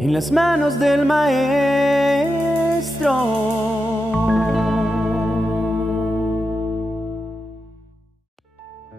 en las manos del Maestro.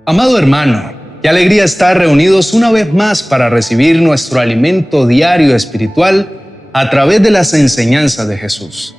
Amado hermano, qué alegría estar reunidos una vez más para recibir nuestro alimento diario espiritual a través de las enseñanzas de Jesús.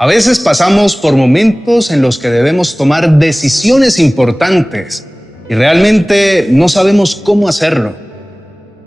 A veces pasamos por momentos en los que debemos tomar decisiones importantes y realmente no sabemos cómo hacerlo.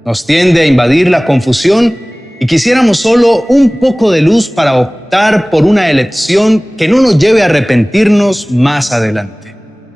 Nos tiende a invadir la confusión y quisiéramos solo un poco de luz para optar por una elección que no nos lleve a arrepentirnos más adelante.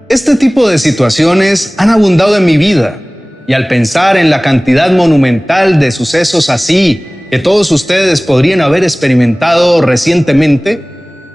Este tipo de situaciones han abundado en mi vida y al pensar en la cantidad monumental de sucesos así que todos ustedes podrían haber experimentado recientemente,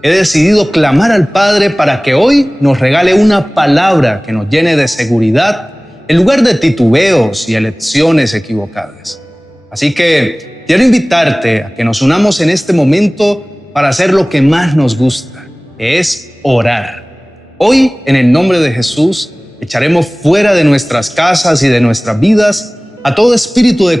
he decidido clamar al Padre para que hoy nos regale una palabra que nos llene de seguridad en lugar de titubeos y elecciones equivocadas. Así que quiero invitarte a que nos unamos en este momento para hacer lo que más nos gusta, es orar. Hoy, en el nombre de Jesús, echaremos fuera de nuestras casas y de nuestras vidas a todo espíritu de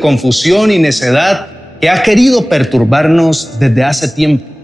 confusión y necedad que ha querido perturbarnos desde hace tiempo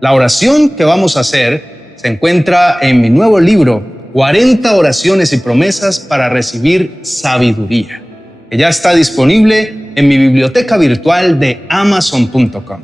la oración que vamos a hacer se encuentra en mi nuevo libro, 40 oraciones y promesas para recibir sabiduría, que ya está disponible en mi biblioteca virtual de amazon.com.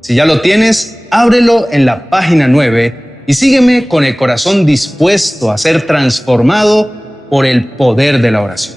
Si ya lo tienes, ábrelo en la página 9 y sígueme con el corazón dispuesto a ser transformado por el poder de la oración.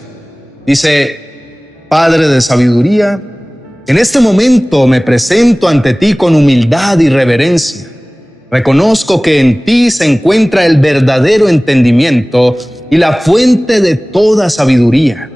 Dice, Padre de sabiduría, en este momento me presento ante ti con humildad y reverencia. Reconozco que en ti se encuentra el verdadero entendimiento y la fuente de toda sabiduría.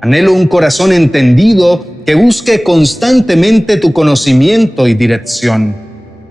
Anhelo un corazón entendido que busque constantemente tu conocimiento y dirección.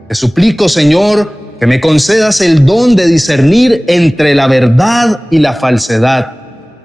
Te suplico, Señor, que me concedas el don de discernir entre la verdad y la falsedad,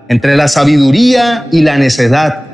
entre la sabiduría y la necedad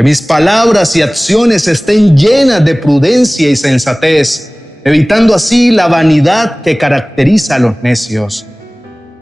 que mis palabras y acciones estén llenas de prudencia y sensatez, evitando así la vanidad que caracteriza a los necios.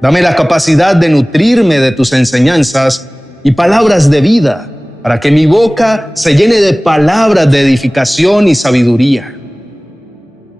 Dame la capacidad de nutrirme de tus enseñanzas y palabras de vida, para que mi boca se llene de palabras de edificación y sabiduría.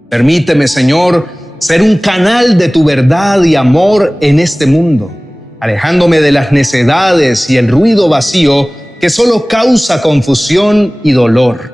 Permíteme, Señor, ser un canal de tu verdad y amor en este mundo, alejándome de las necedades y el ruido vacío que solo causa confusión y dolor.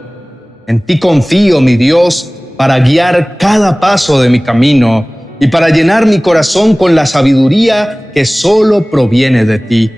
En ti confío, mi Dios, para guiar cada paso de mi camino y para llenar mi corazón con la sabiduría que solo proviene de ti.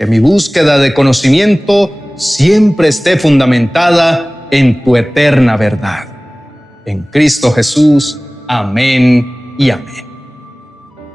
Que mi búsqueda de conocimiento siempre esté fundamentada en tu eterna verdad. En Cristo Jesús, amén y amén.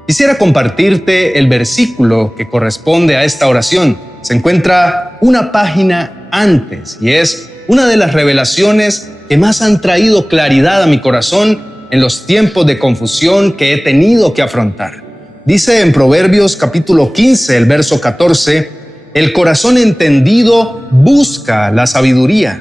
Quisiera compartirte el versículo que corresponde a esta oración se encuentra una página antes y es una de las revelaciones que más han traído claridad a mi corazón en los tiempos de confusión que he tenido que afrontar. Dice en Proverbios capítulo 15, el verso 14, el corazón entendido busca la sabiduría,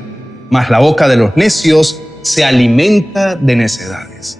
mas la boca de los necios se alimenta de necedades.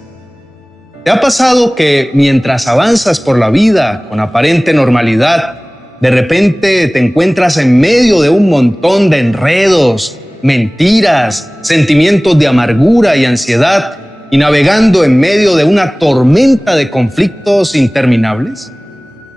¿Te ha pasado que mientras avanzas por la vida con aparente normalidad, de repente te encuentras en medio de un montón de enredos, mentiras, sentimientos de amargura y ansiedad y navegando en medio de una tormenta de conflictos interminables?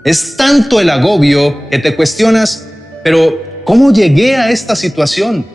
Es tanto el agobio que te cuestionas, pero ¿cómo llegué a esta situación?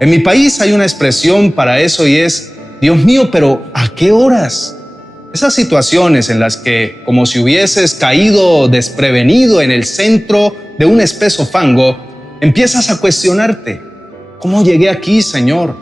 En mi país hay una expresión para eso y es, Dios mío, pero ¿a qué horas? Esas situaciones en las que, como si hubieses caído desprevenido en el centro de un espeso fango, empiezas a cuestionarte, ¿cómo llegué aquí, Señor?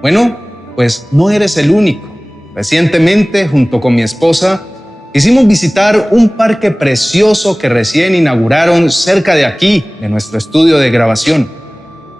Bueno, pues no eres el único. Recientemente, junto con mi esposa, quisimos visitar un parque precioso que recién inauguraron cerca de aquí, de nuestro estudio de grabación.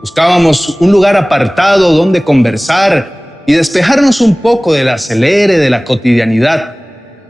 Buscábamos un lugar apartado donde conversar y despejarnos un poco del acelere de la cotidianidad.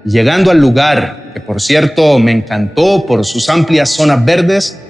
Llegando al lugar, que por cierto me encantó por sus amplias zonas verdes,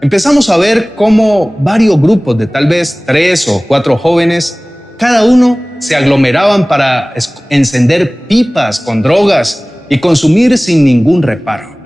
empezamos a ver cómo varios grupos de tal vez tres o cuatro jóvenes, cada uno se aglomeraban para encender pipas con drogas y consumir sin ningún reparo.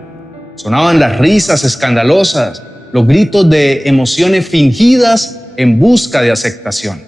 Sonaban las risas escandalosas, los gritos de emociones fingidas en busca de aceptación.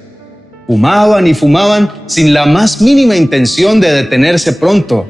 Fumaban y fumaban sin la más mínima intención de detenerse pronto.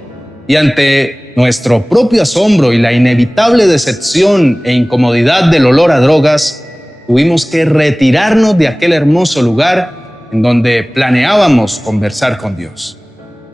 Y ante nuestro propio asombro y la inevitable decepción e incomodidad del olor a drogas, tuvimos que retirarnos de aquel hermoso lugar en donde planeábamos conversar con Dios.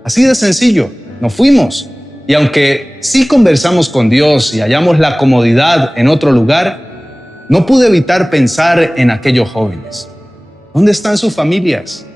Así de sencillo, nos fuimos. Y aunque sí conversamos con Dios y hallamos la comodidad en otro lugar, no pude evitar pensar en aquellos jóvenes. ¿Dónde están sus familias?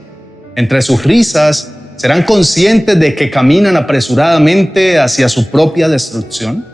Entre sus risas, ¿serán conscientes de que caminan apresuradamente hacia su propia destrucción?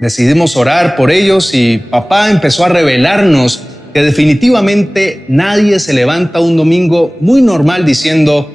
Decidimos orar por ellos y papá empezó a revelarnos que definitivamente nadie se levanta un domingo muy normal diciendo,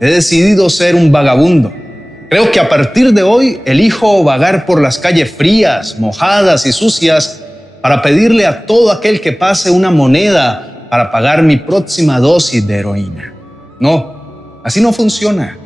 he decidido ser un vagabundo. Creo que a partir de hoy elijo vagar por las calles frías, mojadas y sucias para pedirle a todo aquel que pase una moneda para pagar mi próxima dosis de heroína. No, así no funciona.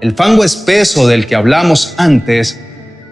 El fango espeso del que hablamos antes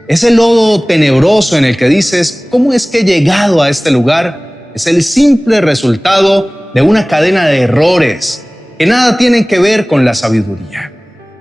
es el lodo tenebroso en el que dices, ¿cómo es que he llegado a este lugar? Es el simple resultado de una cadena de errores que nada tienen que ver con la sabiduría.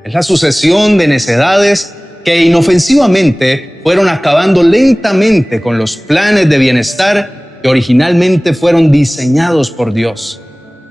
Es la sucesión de necedades que inofensivamente fueron acabando lentamente con los planes de bienestar que originalmente fueron diseñados por Dios.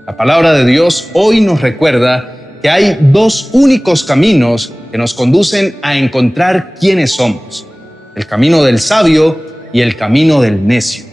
La palabra de Dios hoy nos recuerda que hay dos únicos caminos que nos conducen a encontrar quiénes somos, el camino del sabio y el camino del necio.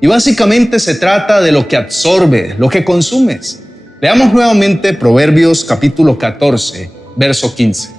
Y básicamente se trata de lo que absorbe, lo que consumes. Leamos nuevamente Proverbios capítulo 14, verso 15.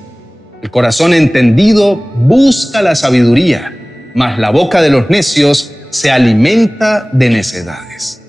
El corazón entendido busca la sabiduría, mas la boca de los necios se alimenta de necedades.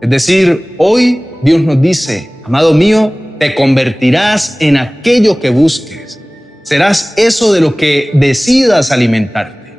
Es decir, hoy Dios nos dice, amado mío, te convertirás en aquello que busques. Serás eso de lo que decidas alimentarte.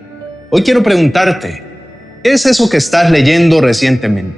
Hoy quiero preguntarte, ¿qué es eso que estás leyendo recientemente?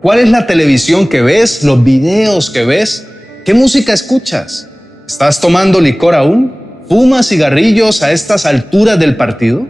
¿Cuál es la televisión que ves, los videos que ves? ¿Qué música escuchas? ¿Estás tomando licor aún? ¿Fumas cigarrillos a estas alturas del partido?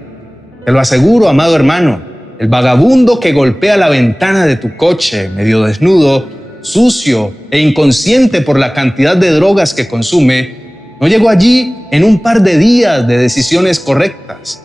Te lo aseguro, amado hermano, el vagabundo que golpea la ventana de tu coche medio desnudo, sucio e inconsciente por la cantidad de drogas que consume, no llegó allí en un par de días de decisiones correctas.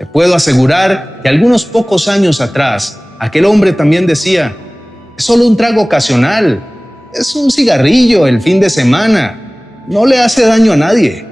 Te puedo asegurar que algunos pocos años atrás, aquel hombre también decía, es solo un trago ocasional, es un cigarrillo el fin de semana, no le hace daño a nadie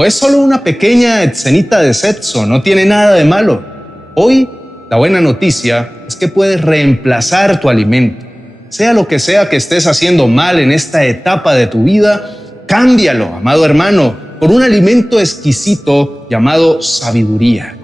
o es solo una pequeña escenita de sexo, no tiene nada de malo. Hoy, la buena noticia es que puedes reemplazar tu alimento. Sea lo que sea que estés haciendo mal en esta etapa de tu vida, cámbialo, amado hermano, por un alimento exquisito llamado sabiduría.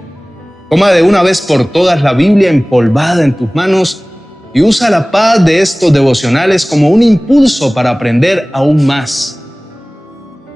Toma de una vez por todas la Biblia empolvada en tus manos y usa la paz de estos devocionales como un impulso para aprender aún más.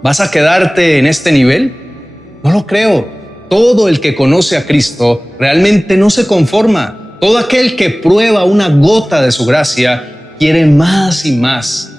¿Vas a quedarte en este nivel? No lo creo. Todo el que conoce a Cristo realmente no se conforma. Todo aquel que prueba una gota de su gracia quiere más y más.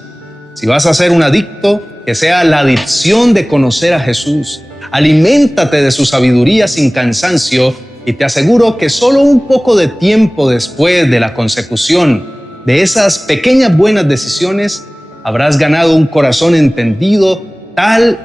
Si vas a ser un adicto, que sea la adicción de conocer a Jesús. Aliméntate de su sabiduría sin cansancio y te aseguro que solo un poco de tiempo después de la consecución de esas pequeñas buenas decisiones, habrás ganado un corazón entendido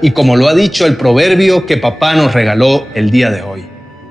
y como lo ha dicho el proverbio que papá nos regaló el día de hoy.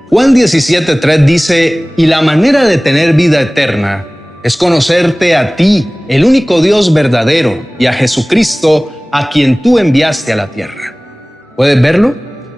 Juan 17.3 dice, y la manera de tener vida eterna es conocerte a ti, el único Dios verdadero, y a Jesucristo, a quien tú enviaste a la tierra. ¿Puedes verlo?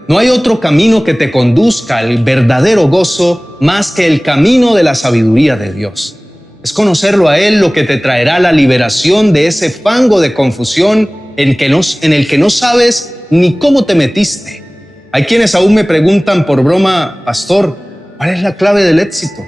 No hay otro camino que te conduzca al verdadero gozo más que el camino de la sabiduría de Dios. Es conocerlo a Él lo que te traerá la liberación de ese fango de confusión en, que no, en el que no sabes ni cómo te metiste. Hay quienes aún me preguntan por broma, pastor, ¿cuál es la clave del éxito?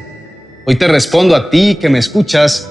Hoy te respondo a ti que me escuchas,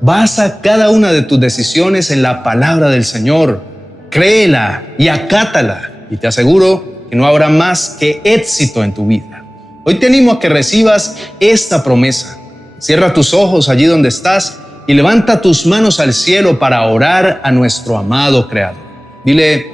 basa cada una de tus decisiones en la palabra del Señor, créela y acátala y te aseguro que no habrá más que éxito en tu vida. Hoy te animo a que recibas esta promesa. Cierra tus ojos allí donde estás y levanta tus manos al cielo para orar a nuestro amado Creador. Dile,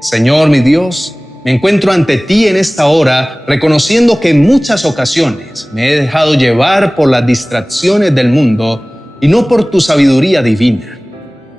Señor mi Dios, me encuentro ante ti en esta hora reconociendo que en muchas ocasiones me he dejado llevar por las distracciones del mundo y no por tu sabiduría divina.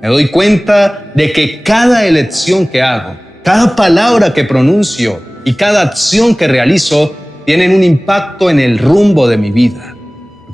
Me doy cuenta de que cada elección que hago, cada palabra que pronuncio y cada acción que realizo tienen un impacto en el rumbo de mi vida.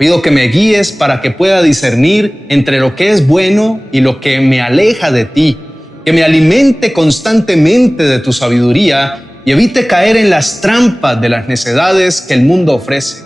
Pido que me guíes para que pueda discernir entre lo que es bueno y lo que me aleja de ti, que me alimente constantemente de tu sabiduría y evite caer en las trampas de las necedades que el mundo ofrece.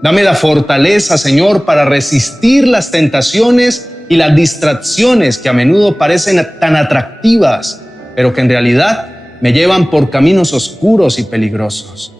Dame la fortaleza, Señor, para resistir las tentaciones y las distracciones que a menudo parecen tan atractivas, pero que en realidad me llevan por caminos oscuros y peligrosos.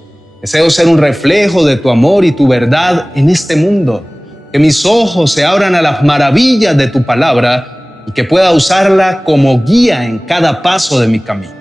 Deseo ser un reflejo de tu amor y tu verdad en este mundo, que mis ojos se abran a las maravillas de tu palabra y que pueda usarla como guía en cada paso de mi camino.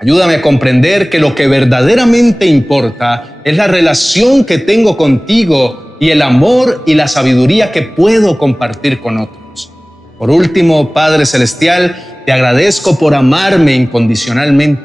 Ayúdame a comprender que lo que verdaderamente importa es la relación que tengo contigo y el amor y la sabiduría que puedo compartir con otros. Por último, Padre Celestial, te agradezco por amarme incondicionalmente,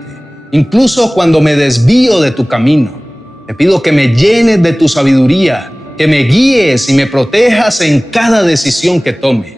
incluso cuando me desvío de tu camino. Te pido que me llenes de tu sabiduría, que me guíes y me protejas en cada decisión que tome.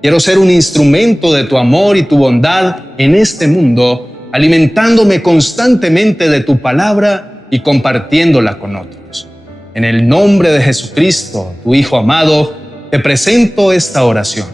Quiero ser un instrumento de tu amor y tu bondad en este mundo alimentándome constantemente de tu palabra y compartiéndola con otros. En el nombre de Jesucristo, tu Hijo amado, te presento esta oración.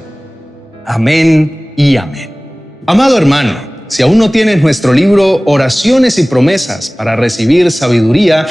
Amén y amén. Amado hermano, si aún no tienes nuestro libro Oraciones y Promesas para recibir sabiduría,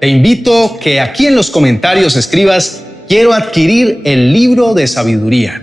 te invito que aquí en los comentarios escribas quiero adquirir el libro de sabiduría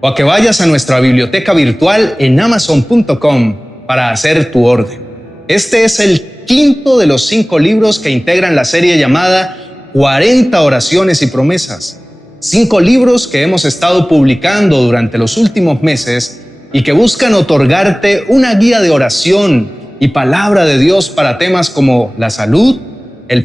o a que vayas a nuestra biblioteca virtual en amazon.com para hacer tu orden. Este es el quinto de los cinco libros que integran la serie llamada 40 oraciones y promesas. Cinco libros que hemos estado publicando durante los últimos meses y que buscan otorgarte una guía de oración y palabra de Dios para temas como la salud, el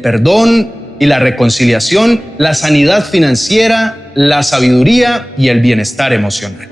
perdón y la reconciliación, la sanidad financiera, la sabiduría y el bienestar emocional.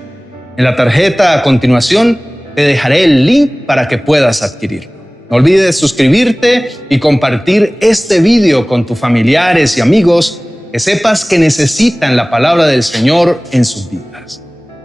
En la tarjeta a continuación te dejaré el link para que puedas adquirirlo. No olvides suscribirte y compartir este video con tus familiares y amigos que sepas que necesitan la palabra del Señor en sus vidas.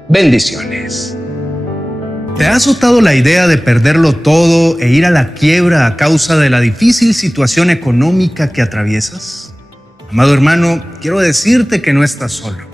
Bendiciones. ¿Te ha azotado la idea de perderlo todo e ir a la quiebra a causa de la difícil situación económica que atraviesas? Amado hermano, quiero decirte que no estás solo.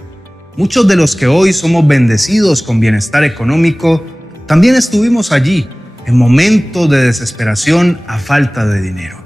Muchos de los que hoy somos bendecidos con bienestar económico también estuvimos allí en momentos de desesperación a falta de dinero.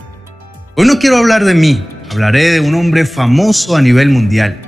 Hoy no quiero hablar de mí, hablaré de un hombre famoso a nivel mundial,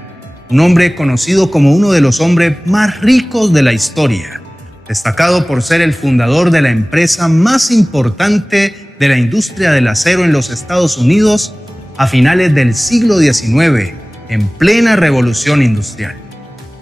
un hombre conocido como uno de los hombres más ricos de la historia, destacado por ser el fundador de la empresa más importante de la industria del acero en los Estados Unidos a finales del siglo XIX, en plena revolución industrial.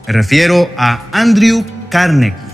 Me refiero a Andrew Carnegie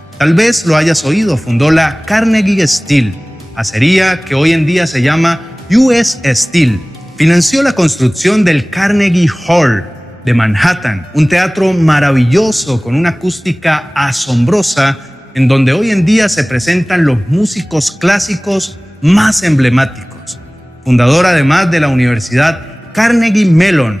Tal vez lo hayas oído, fundó la Carnegie Steel, acería que hoy en día se llama US Steel. Financió la construcción del Carnegie Hall de Manhattan, un teatro maravilloso con una acústica asombrosa en donde hoy en día se presentan los músicos clásicos más emblemáticos. Fundador además de la Universidad Carnegie Mellon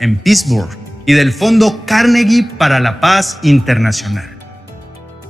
en Pittsburgh y del Fondo Carnegie para la Paz Internacional.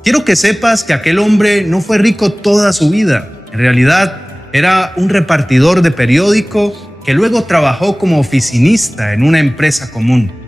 Quiero que sepas que aquel hombre no fue rico toda su vida. En realidad era un repartidor de periódico que luego trabajó como oficinista en una empresa común.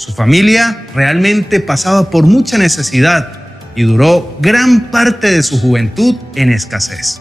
Su familia realmente pasaba por mucha necesidad y duró gran parte de su juventud en escasez.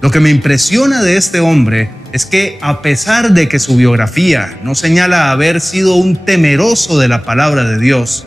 Lo que me impresiona de este hombre es que a pesar de que su biografía no señala haber sido un temeroso de la palabra de Dios,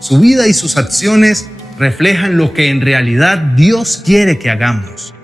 su vida y sus acciones reflejan lo que en realidad Dios quiere que hagamos.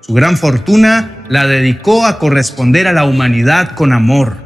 Su gran fortuna la dedicó a corresponder a la humanidad con amor.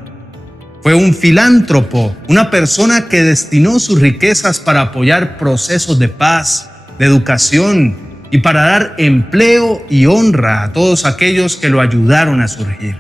Fue un filántropo, una persona que destinó sus riquezas para apoyar procesos de paz, de educación y para dar empleo y honra a todos aquellos que lo ayudaron a surgir.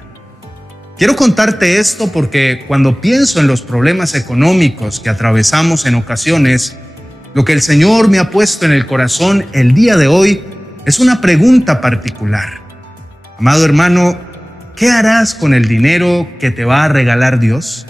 Quiero contarte esto porque cuando pienso en los problemas económicos que atravesamos en ocasiones, lo que el Señor me ha puesto en el corazón el día de hoy es una pregunta particular. Amado hermano, ¿qué harás con el dinero que te va a regalar Dios?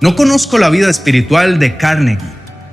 No conozco la vida espiritual de Carnegie,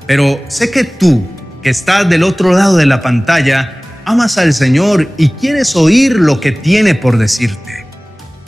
pero sé que tú que estás del otro lado de la pantalla, amas al Señor y quieres oír lo que tiene por decirte.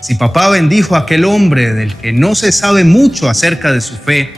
Si papá bendijo a aquel hombre del que no se sabe mucho acerca de su fe,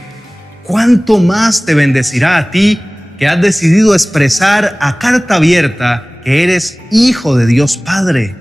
¿cuánto más te bendecirá a ti que has decidido expresar a carta abierta que eres hijo de Dios Padre?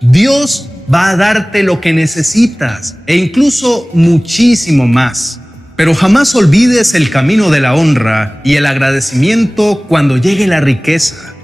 Dios va a darte lo que necesitas e incluso muchísimo más. Pero jamás olvides el camino de la honra y el agradecimiento cuando llegue la riqueza.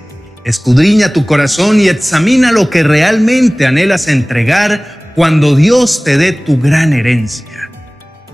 Escudriña tu corazón y examina lo que realmente anhelas entregar cuando Dios te dé tu gran herencia.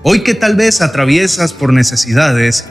Hoy que tal vez atraviesas por necesidades,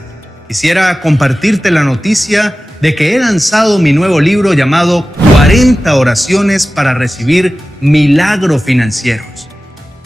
quisiera compartirte la noticia de que he lanzado mi nuevo libro llamado 40 oraciones para recibir milagros financieros.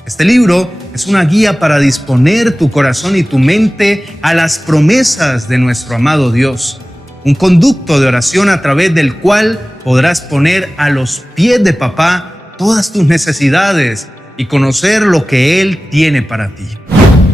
Este libro es una guía para disponer tu corazón y tu mente a las promesas de nuestro amado Dios, un conducto de oración a través del cual podrás poner a los pies de papá todas tus necesidades y conocer lo que Él tiene para ti.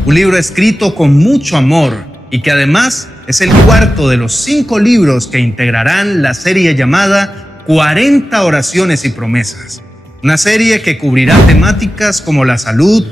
Un libro escrito con mucho amor y que además es el cuarto de los cinco libros que integrarán la serie llamada 40 oraciones y promesas. Una serie que cubrirá temáticas como la salud,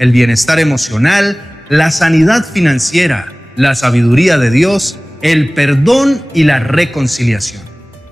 el bienestar emocional, la sanidad financiera, la sabiduría de Dios, el perdón y la reconciliación.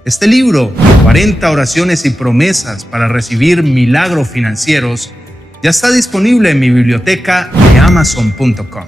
Este libro, 40 oraciones y promesas para recibir milagros financieros, ya está disponible en mi biblioteca de amazon.com.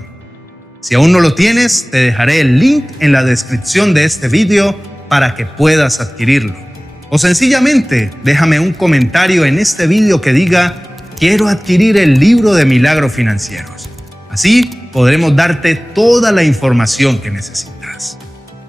Si aún no lo tienes, te dejaré el link en la descripción de este video para que puedas adquirirlo. O sencillamente, déjame un comentario en este video que diga, quiero adquirir el libro de milagros financieros. Así podremos darte toda la información que necesitas.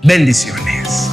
Bendiciones.